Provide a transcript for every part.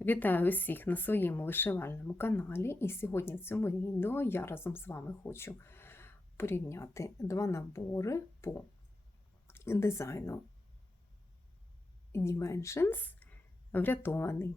Вітаю усіх на своєму вишивальному каналі. І сьогодні в цьому відео я разом з вами хочу порівняти два набори по дизайну Dimensions врятований.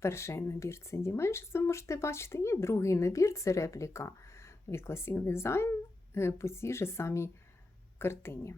Перший набір це Dimensions, ви можете бачити, і другий набір це репліка від Classic Design по цій же самій картині.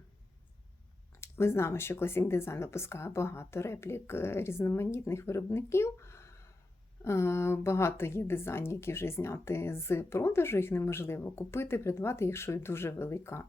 Ми знаємо, що Classic Design випускає багато реплік е, різноманітних виробників. Е, Багато є дизайнів, які вже зняті з продажу, їх неможливо купити, придбати, якщо є дуже велика,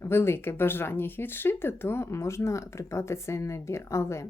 велике бажання їх відшити, то можна придбати цей набір. Але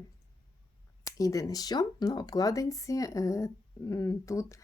єдине, що на обкладинці е, тут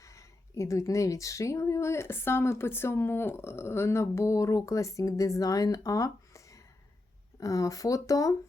ідуть не відшиви саме по цьому набору Classic Design, а фото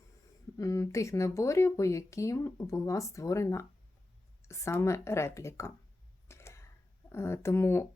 тих наборів, по яким була створена саме репліка. Е, Тому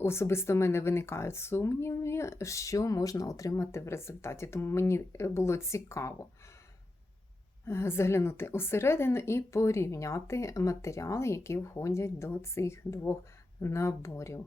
особисто в мене виникають сумніви, що можна отримати в результаті. Тому мені було цікаво е, заглянути усередину і порівняти матеріали, які входять до цих двох наборів.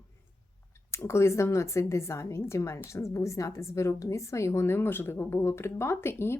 Колись давно цей дизайн Dimensions був знятий з виробництва, його неможливо було придбати. І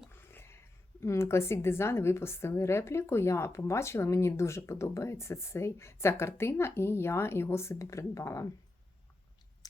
Classic Design випустили репліку. Я побачила, мені дуже подобається цей, ця картина, і я його собі придбала.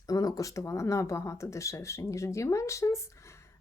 Воно коштувало набагато дешевше, ніж Dimensions,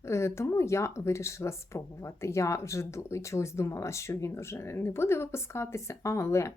е, тому я вирішила спробувати. Я вже чогось думала, що він вже не буде випускатися, але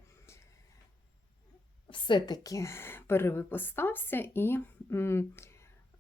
все-таки перевипостався і м,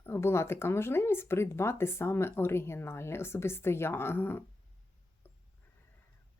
була така можливість придбати саме оригінальний. Особисто я е,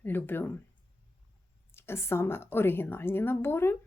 люблю саме оригінальні набори,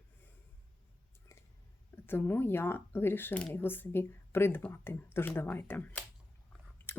тому я вирішила його собі придбати. Тож давайте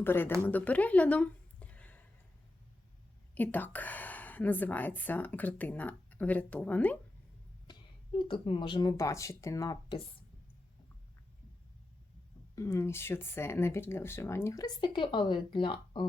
перейдемо до перегляду. І так, називається картина Врятований. І тут ми можемо бачити надпис, що це набір для вишивання хрестиків, але для е,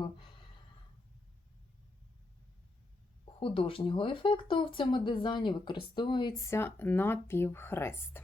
художнього ефекту в цьому дизайні використовується напівхрест.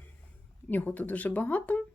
Його тут дуже багато.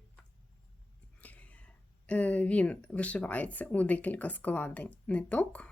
Е, Він вишивається у декілька складень ниток.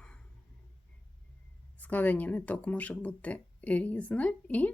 Складення ниток може бути різне, і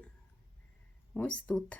ось тут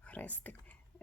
хрестик.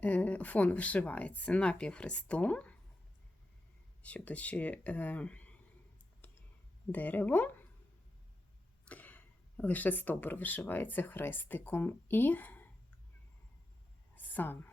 Е, Фон вишивається напівхрестом. Що тут ще е, дерево. Лише стовбур вишивається хрестиком. І сам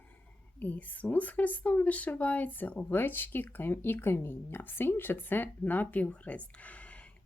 Ісус Христом вишивається, овечки і каміння. Все інше це напівхрест.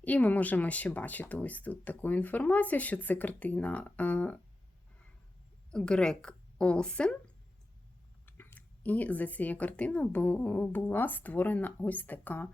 І ми можемо ще бачити ось тут таку інформацію, що це картина Грек Олсен. І за цією картиною була створена ось така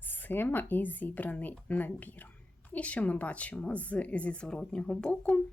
схема і зібраний набір. І що ми бачимо з, зі зворотнього боку?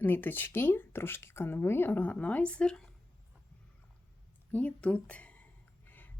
Ниточки, трошки канви, органайзер. І тут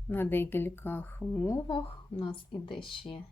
на декількох мовах у нас іде ще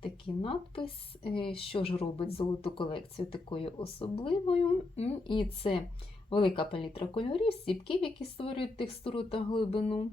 такий надпис, е, що ж робить золоту колекцію такою особливою. І це велика палітра кольорів, стіпків, які створюють текстуру та глибину.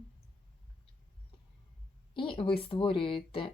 І ви створюєте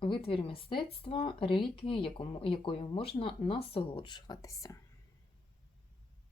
витвір мистецтва, реліквію, якому, якою можна насолоджуватися.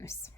Ось.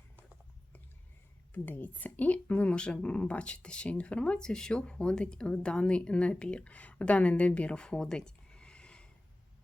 Дивіться. І ми можемо бачити ще інформацію, що входить в даний набір. В даний набір входить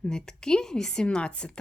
нитки, 18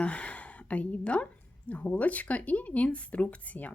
аїда, голочка і інструкція.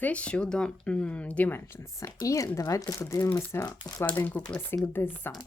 Це щодо м, Dimensions. І давайте подивимося вкладинку Classic Design.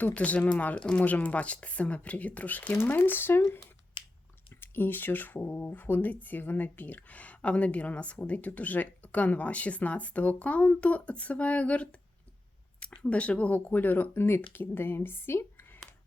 Тут вже ми можемо бачити саме привід трошки менше. І що ж входить в набір? А в набір у нас входить тут уже канва 16-го каунту Цвегард бежевого кольору нитки DMC,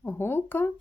голка.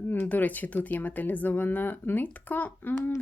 До речі, тут є металізована нитка,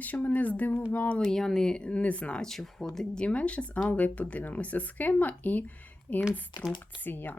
що мене здивувало. Я не, не знаю, чи входить Dimensions, але подивимося схема і інструкція.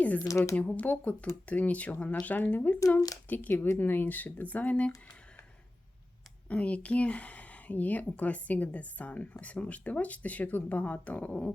І зі зворотнього боку тут нічого, на жаль, не видно, тільки видно інші дизайни, е, які є у Classic Design. Ось ви можете бачити, що тут багато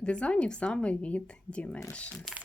дизайнів саме від Dimensions.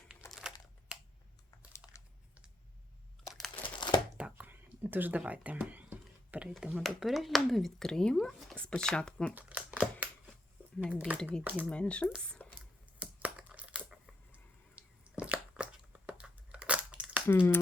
Так, тож давайте перейдемо до перегляду, відкриємо спочатку набір від Dimensions.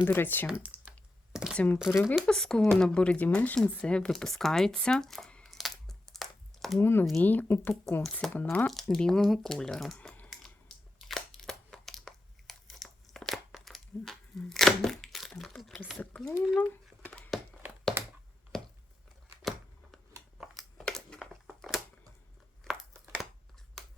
До речі, в цьому перевипуску набори Dimension це випускаються у новій упаковці. Вона білого кольору. Мгм.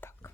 Так.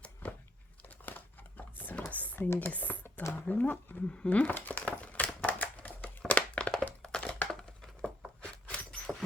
Зараз все діставимо. Угу.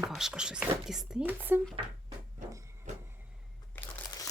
Важко щось так дістається.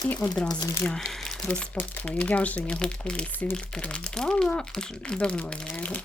І одразу я розпакую. Я вже його колись відкривала. Давно я його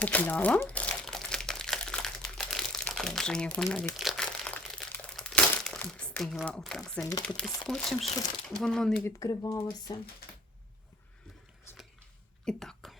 купляла. Я вже його навіть встигла отак заліпити скотчем, щоб воно не відкривалося. І так,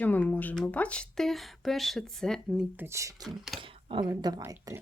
що ми можемо бачити? Перше це ниточки. Але давайте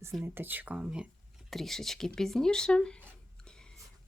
з ниточками трішечки пізніше.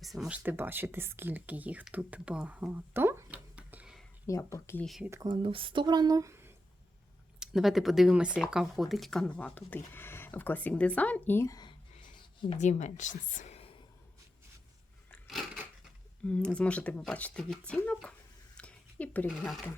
Ось ви можете бачити, скільки їх тут багато. Я поки їх відкладу в сторону. Давайте подивимося, яка входить канва туди в Classic Design і в Dimensions. Зможете побачити відтінок і порівняти.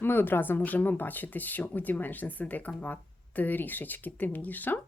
Ми одразу можемо бачити, що у Dimensions іде канва трішечки темніша.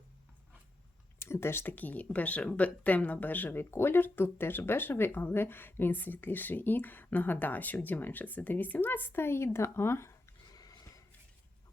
Теж такий беж, бе- темно-бежевий колір. Тут теж бежевий, але він світліший. І нагадаю, що у Dimensions іде 18 аїда, а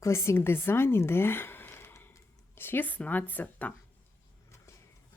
Classic Design іде 16.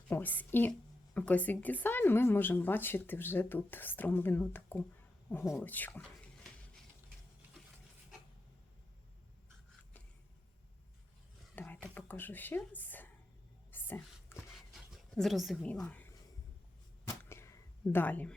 Ось. І в Classic Design ми можемо бачити вже тут встромлену таку голочку. Давайте покажу ще раз. Все. Зрозуміло. Далі.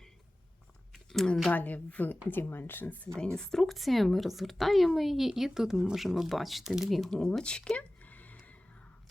Далі в Dimensions іде інструкція, ми розгортаємо її, і тут ми можемо бачити дві гулочки.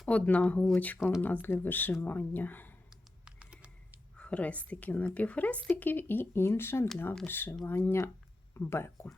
Одна гулочка у нас для вишивання хрестиків напівхрестиків, і інша для вишивання беку.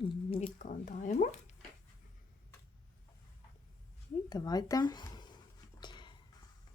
Відкладаємо. І давайте.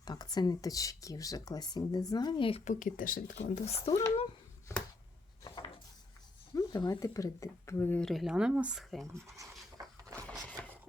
Так, це ниточки вже Classic Design, я їх поки теж відкладу в сторону. Ну, давайте переглянемо схему.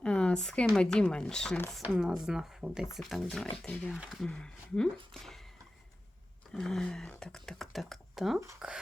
Е, Схема Dimensions у нас знаходиться. Так, давайте я. Угу. Так, так, так, так.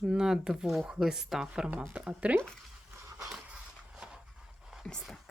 На двох листах формату А3. Ось так.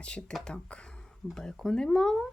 Бачите, так, беку немало.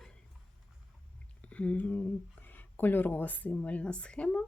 Кольорова символьна схема.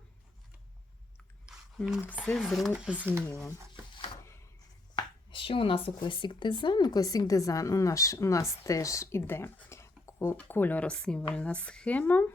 Все зрозуміло. Що у нас у Classic Design? У Classic Design у нас, у нас теж іде ко- кольоросимвольна схема.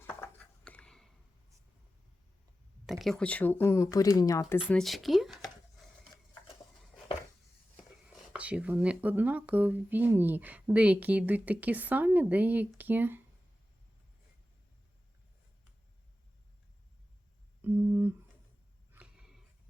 Так, я хочу е, порівняти значки. Чи вони однакові? Ні. Деякі йдуть такі самі, деякі.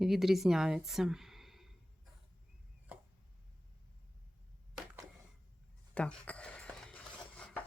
Відрізняються. Так.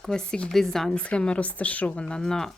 Classic Design. Схема розташована на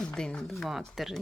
1, 2, 3,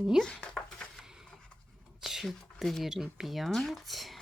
4, 5.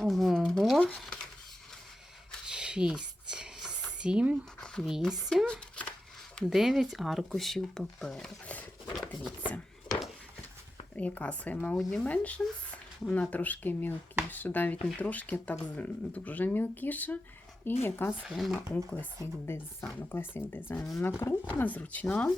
Ого. 6, 7, 8, 9 аркушів паперу. Дивіться, яка схема у Dimensions? вона трошки мілкіша, навіть не трошки, а так дуже мілкіша. І яка схема у Classic Design. У Classic Design вона крупна, зручна.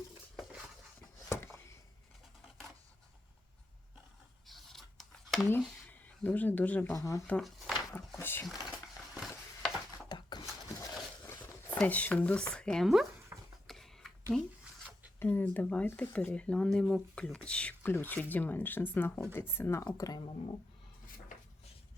І дуже-дуже багато аркушів. Так, це щодо схеми. І е, давайте переглянемо ключ. Ключ у Dimension знаходиться на окремому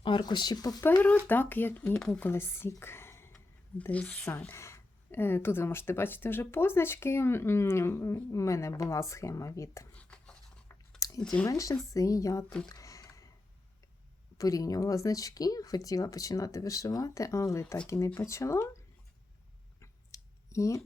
аркуші паперу, так як і у Classic Design. Е, Тут ви можете бачити вже позначки. У мене була схема від Dimensions, і я тут порівнювала значки, хотіла починати вишивати, але так і не почала. І,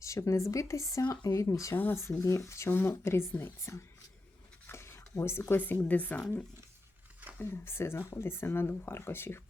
щоб не збитися, відмічала собі, в чому різниця. Ось у Classic Design все знаходиться на двох аркушах,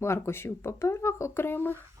аркушів паперах окремих.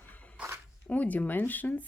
У Dimensions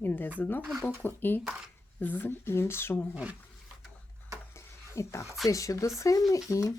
іде з одного боку і з іншого. І так, це щодо схеми і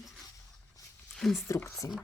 інструкції.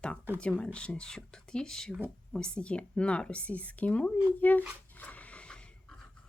Так, у Dimension, що тут є? Ще ось є на російській мові є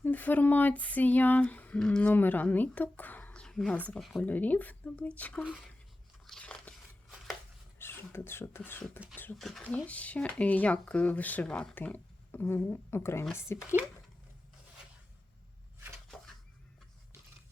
інформація, номера ниток, назва кольорів, табличка. Що тут, що тут, що тут, що тут є ще? Як вишивати окремі стіпки.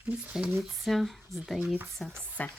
І здається, здається, все.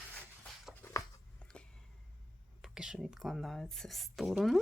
Поки що відкладаю це в сторону.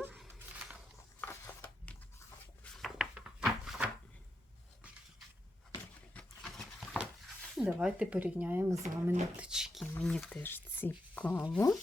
Давайте порівняємо з вами ниточки. Мені теж цікаво.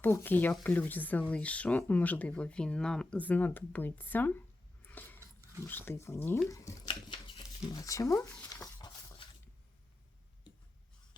Поки я ключ залишу, можливо, він нам знадобиться. Можливо, ні. Бачимо.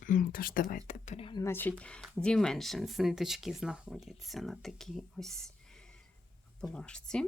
Тож, давайте переглянемо. Значить, Dimensions ниточки знаходяться на такій ось плашці.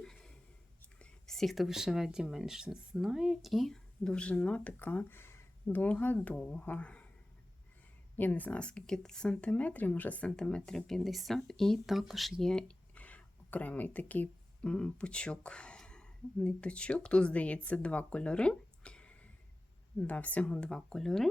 Всі, хто вишиває Dimensions, знають, і довжина така довга-довга. Я не знаю, скільки тут сантиметрів, може сантиметрів 50. І також є окремий такий пучок ниточок. Тут, здається, два кольори. Да, всього два кольори.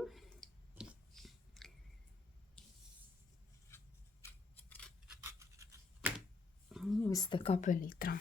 Ось така палітра.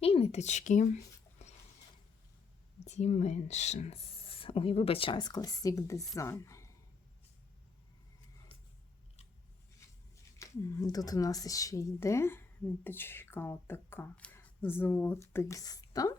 І ниточки Dimensions. Ой, вибачаюсь, Classic Design. Тут у нас ще йде ниточка отака золотиста.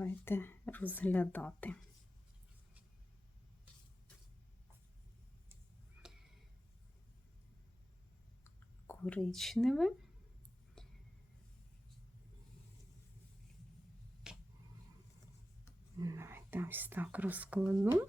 Давайте розглядати. Коричневе. Давайте ось так розкладу.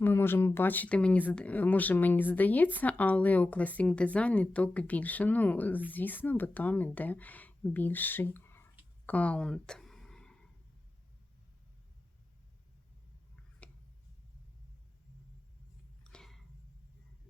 Ми можемо бачити, мені, може, мені здається, але у Classic Design ниток більше. Ну, звісно, бо там іде більший каунт.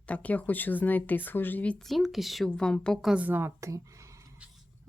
Так, я хочу знайти схожі відтінки, щоб вам показати.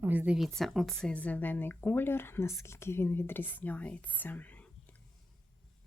Ось дивіться, оцей зелений колір, наскільки він відрізняється.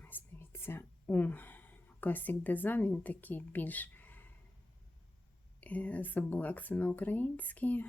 Ось дивіться, у Classic Design він такий більш е, забула, як це на українській.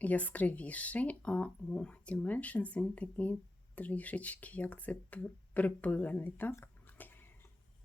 Яскравіший, а у Dimensions він такий трішечки, як це припилений, так?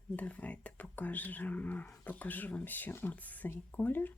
Давайте покажемо, покажу вам ще оцей колір.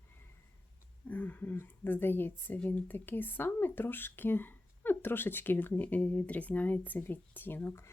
Угу. Здається, він такий самий, трошки, ну, трошечки відрізняється відтінок.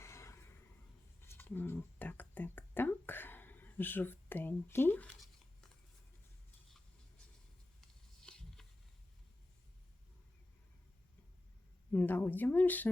Так, так, так. Жовтенький. Да, у Діменші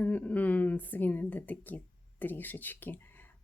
він іде такі трішечки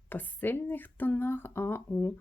пастельних тонах, а у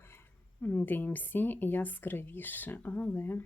DMC яскравіше, але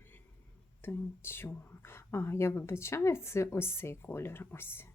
то нічого. А, я вибачаю, це ось цей колір. Ось.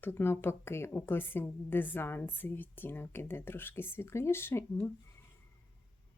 Тут навпаки у Classic Design цей відтінок іде трошки світліше і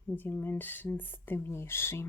Dimensions темніший.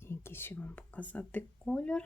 Який ще вам показати колір?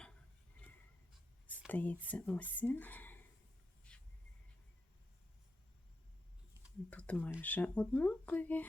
Стається ось він. Тут майже однакові.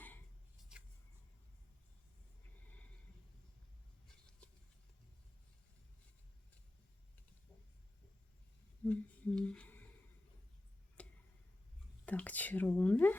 Так, червоне.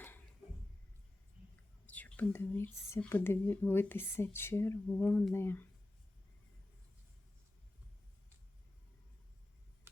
Хочу подивитися, подивитися червоне.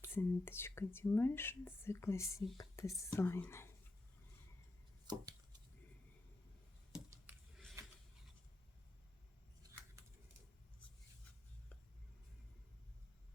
Це ниточка Dimension, це Classic Design.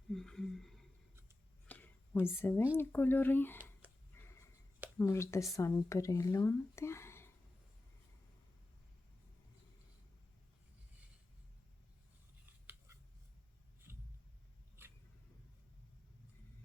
Мгм. Ось зелені кольори. Можете самі переглянути.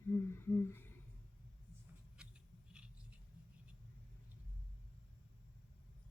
Мгм.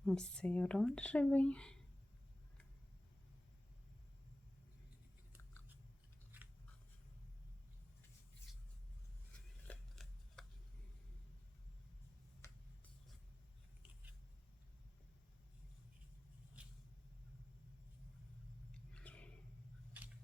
Ось цей оранжевий.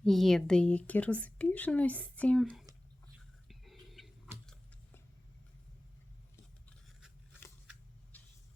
Є деякі розбіжності.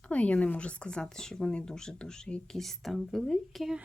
Але я не можу сказати, що вони дуже-дуже якісь там великі.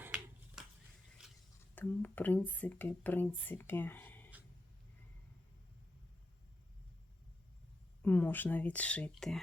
Тому, в принципі, в принципі, можна відшити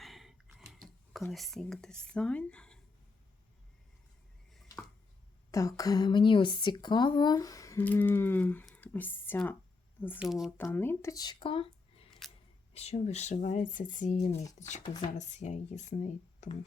Classic Design. Так, мені ось цікаво, ось ця золота ниточка, що вишивається цією ниточкою. Зараз я її знайду.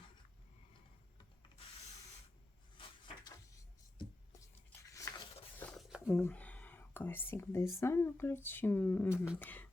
Classic Design ключі.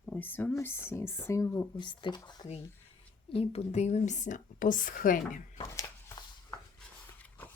Ось воно символ ось такий. І подивимося по схемі.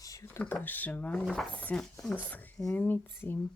Що тут вишивається у схемі цим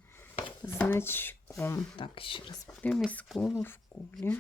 значком? Так, ще раз подивимось коло в колі.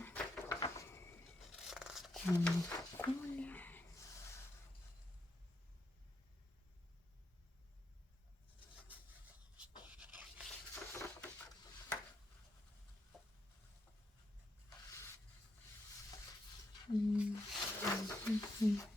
В колі.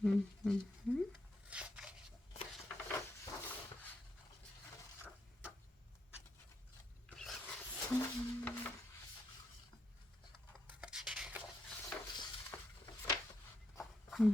М,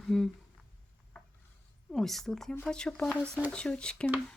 Угу. Ось тут я бачу пару значочків.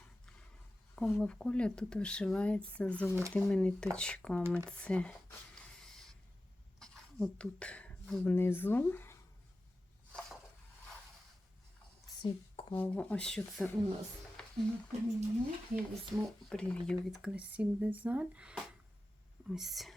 Коло в колі тут вишивається золотими ниточками. Це отут внизу. Цікаво. А що це у нас на прев'ю? Я візьму прев'ю від Classic Design. Ось.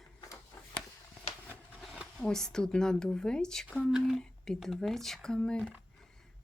Ось тут над овечками, під овечками.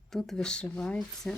Тут вишивається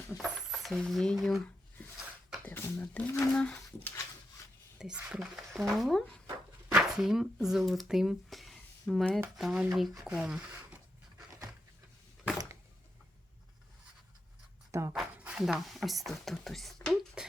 цією, де вона, де? Десь пропала цим золотим металіком. Так, да, ось тут, тут, ось тут.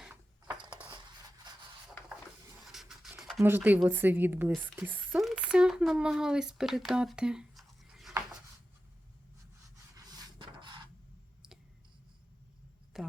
Можливо, це відблиски сонця намагались передати.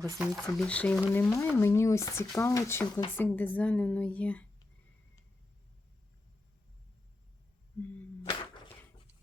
Здається, більше його немає. Мені ось цікаво, чи в Classic Design воно є.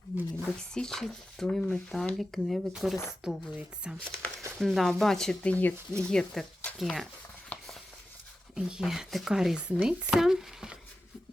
Ні, в той металік не використовується. Да, бачите, є, є таке, є така різниця.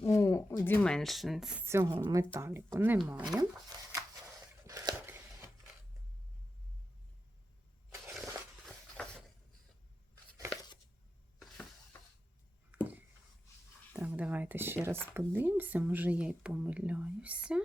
У Dimensions цього металіку немає. Так, давайте ще раз подивимося, може я й помиляюся.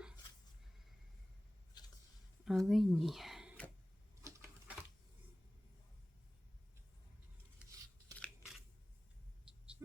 Але ні.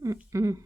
М-м.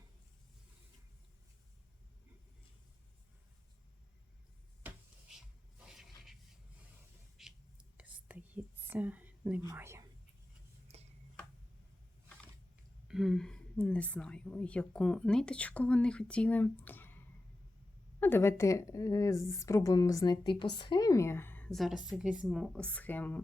Здається, немає. М, Не знаю, яку ниточку вони хотіли. А давайте е, спробуємо знайти по схемі. Зараз я візьму схему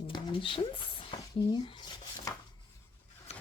Dimensions і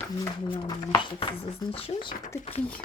глянемо, що це за значочок такий.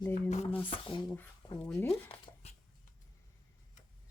Де він у нас коло в колі.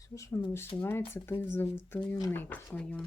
Що ж воно вишивається тою золотою ниткою?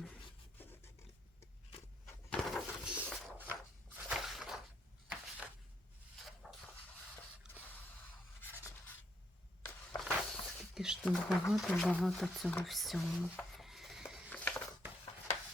Такі ж тут багато-багато цього всього.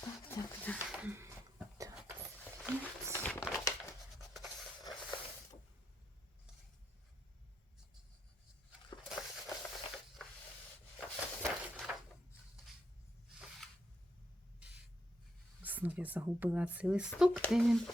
Так, так, так. Так. Знову я загубила цей листок, де він.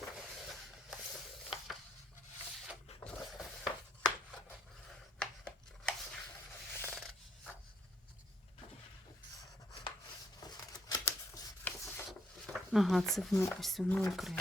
Ага, це воно ось воно окремо.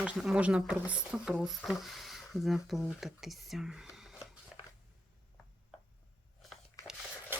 Можна, можна просто, просто заплутатися.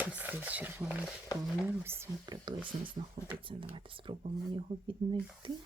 Ось цей червоний колір, ось він приблизно знаходиться. Давайте спробуємо його віднайти.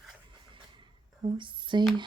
Ось цей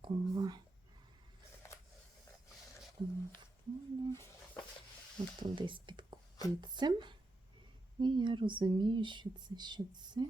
коло. Ось тут десь під копицем. І я розумію, що це, що це.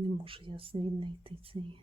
Не можу я звіднайти цей,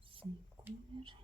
цей колір.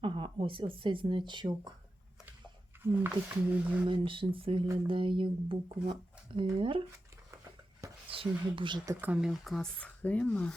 Ага, ось оцей значок. Він такий Dimensions виглядає як буква R. Його дуже така мілка схема?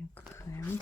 Як хем.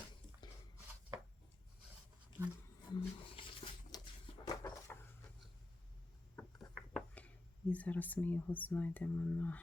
І зараз ми його знайдемо на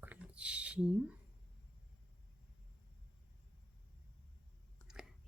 ключі.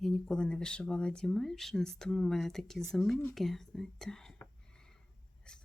Я ніколи не вишивала Dimensions, тому в мене такі заминки, знаєте,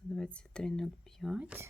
123,05.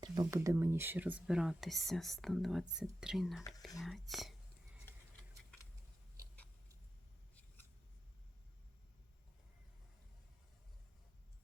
Треба буде мені ще розбиратися. 123,05.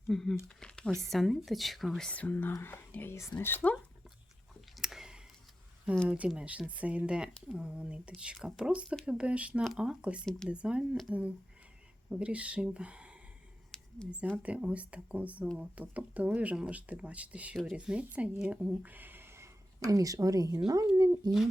Угу. Ось ця ниточка, ось вона, я її знайшла. Е, Dimension це йде е, ниточка просто хебешна, а Classic Design е, вирішив взяти ось таку золоту. Тобто ви вже можете бачити, що різниця є у, між оригінальним і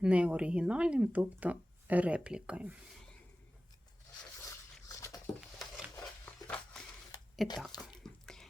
неоригінальним, тобто реплікою. І так,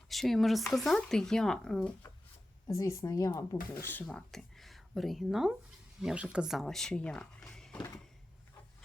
що я можу сказати? Я, е, звісно, я буду вишивати оригінал. Я вже казала, що я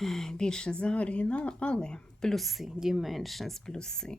е, більше за оригінал, але плюси, Dimensions, плюси.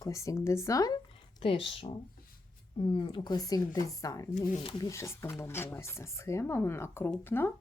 Classic Design, те, що у Classic Design мені більше сподобалася схема, вона крупна.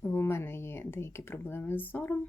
У мене є деякі проблеми з зором.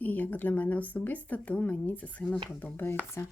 І як для мене особисто, то мені ця схема подобається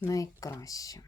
найкраще.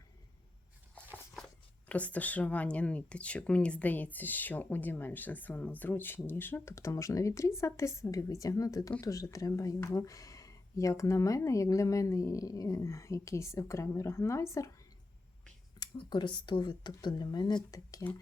Розташування ниточок. Мені здається, що у Dimensions воно зручніше, тобто можна відрізати собі, витягнути. Тут уже треба його, як на мене, як для мене, е, якийсь окремий органайзер використовувати. Тобто для мене таке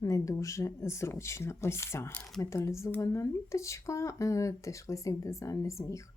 не дуже зручно. Ось ця металізована ниточка, е, теж Classic Design не зміг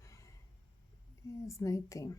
е, знайти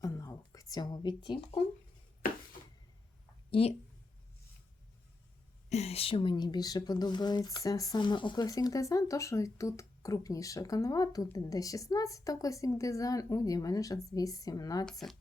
аналог цього відтінку. І що мені більше подобається саме у Classic Design, то що тут крупніша канва, тут іде 16 Classic Design, у Dimensions 18.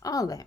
Але,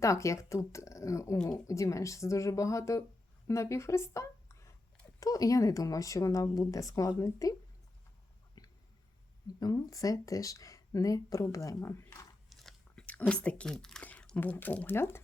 так як тут е, у Dimensions дуже багато напівхреста, то я не думаю, що вона буде складно йти. Тому це теж не проблема. Ось такий був огляд.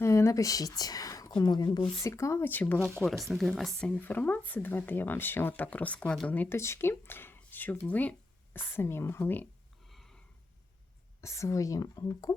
Е, Напишіть, кому він був цікавий, чи була корисна для вас ця інформація. Давайте я вам ще отак розкладу ниточки, щоб ви самі могли своїм оком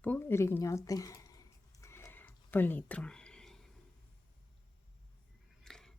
порівняти палітру.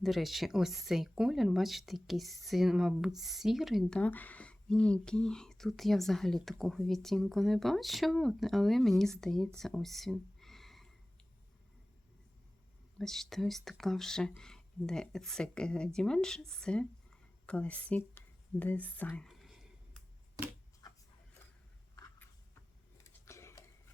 До речі, ось цей колір, бачите, якийсь, мабуть, сірий, да? і який тут я взагалі такого відтінку не бачу, але мені здається, ось він. Бачите, ось така вже йде це Dimension, це Classic Design.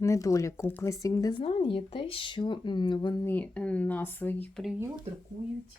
Недолік у Classic Design є те, що вони на своїх прев'ю друкують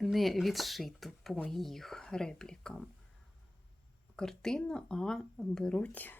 не відшиту по їх реплікам картину, а беруть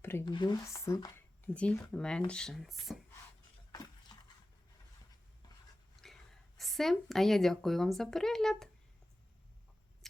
прев'ю з Dimensions. Все. А я дякую вам за перегляд.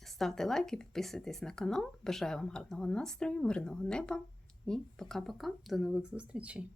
Ставте лайки, підписуйтесь на канал. Бажаю вам гарного настрою, мирного неба і пока-пока. До нових зустрічей!